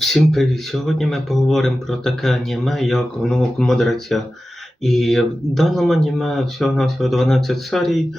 Всім привіт! Сьогодні ми поговоримо про таке аніме, як «Внук мудреця». І в даному аніме всього-навсього 12 серій,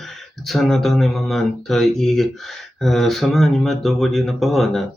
це на даний момент, і е, саме аніме доволі непогане.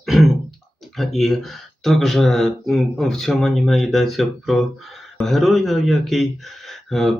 І також в цьому аніме йдеться про героя, який е,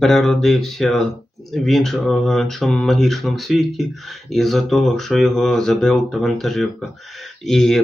переродився в іншому, магічному світі із-за того, що його забив вантажівка. І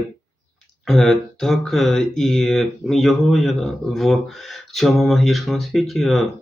Так, е, і його я в цьому магічному світі е,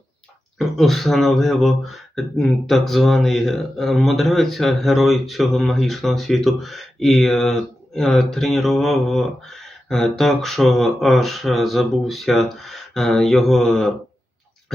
установило м, так званий е, мудрець, герой цього магічного світу, і е, е, тренував е, так, що аж забувся е, його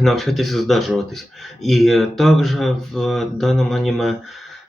навчитися здержуватись. І е, також в даному аніме е,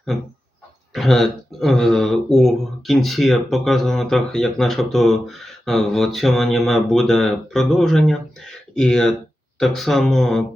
Е, е, У кінці показано так, як начебто е, в цьому аніме буде продовження. І так само,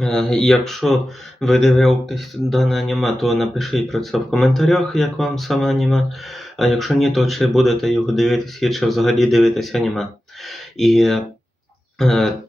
е, якщо ви дивитесь дане аніме, то напишіть про це в коментарях, як вам саме аніме. А якщо ні, то чи будете його дивитися, чи взагалі дивитися аніме. І е,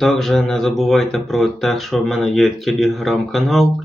також не забувайте про те, що в мене є телеграм-канал,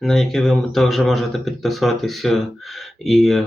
на який ви також можете підписатися. І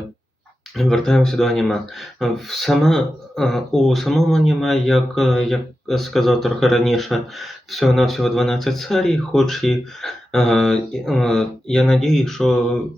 вертаємося до аніме. В Саме, е, у самому аніме, як, е, як сказав трохи раніше, всього-навсього 12 серій, хоч і е, е, я надію, що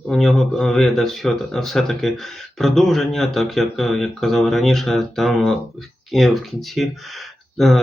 у нього вийде все, все-таки продовження, так як, е, як казав раніше, там в кінці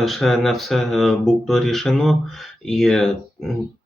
ще не все е, було рішено, і е,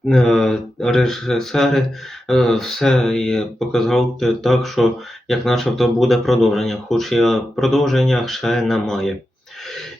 е, режисери е, все і показали так, що як начебто буде продовження, хоч і продовження ще немає.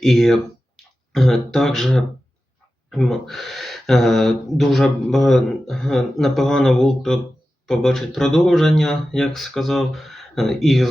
І е, також е, дуже е, непогано було побачити продовження, як сказав, е, і,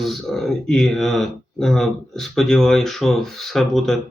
і е, е, сподіваюся, що все буде.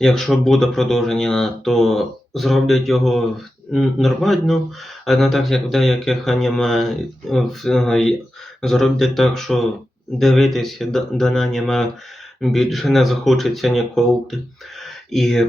Якщо буде продовження, то зроблять його нормально, а не так, як в деяких аніме е, зроблять так, що дивитися да- дане аніме більше не захочеться ніколи. І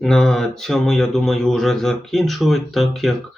на, цьому, я думаю, вже закінчувати, так як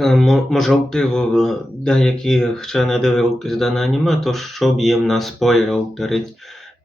е, е, мо- можливо, деякі ще не дивились дане аніме, то щоб їм не спойлерить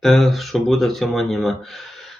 те, що буде в цьому аніме.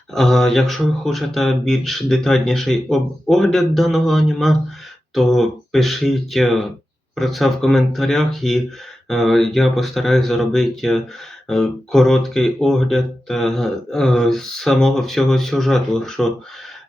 А якщо ви хочете більш детальніший огляд даного аніме, то пишіть е, про це в коментарях, і е, я постараюсь зробити е, е, короткий огляд е, е, самого всього сюжету, що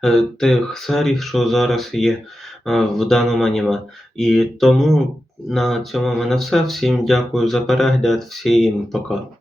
е, тих серій, що зараз є е, в даному аніме. І тому на цьому в мене все. Всім дякую за перегляд, всім пока.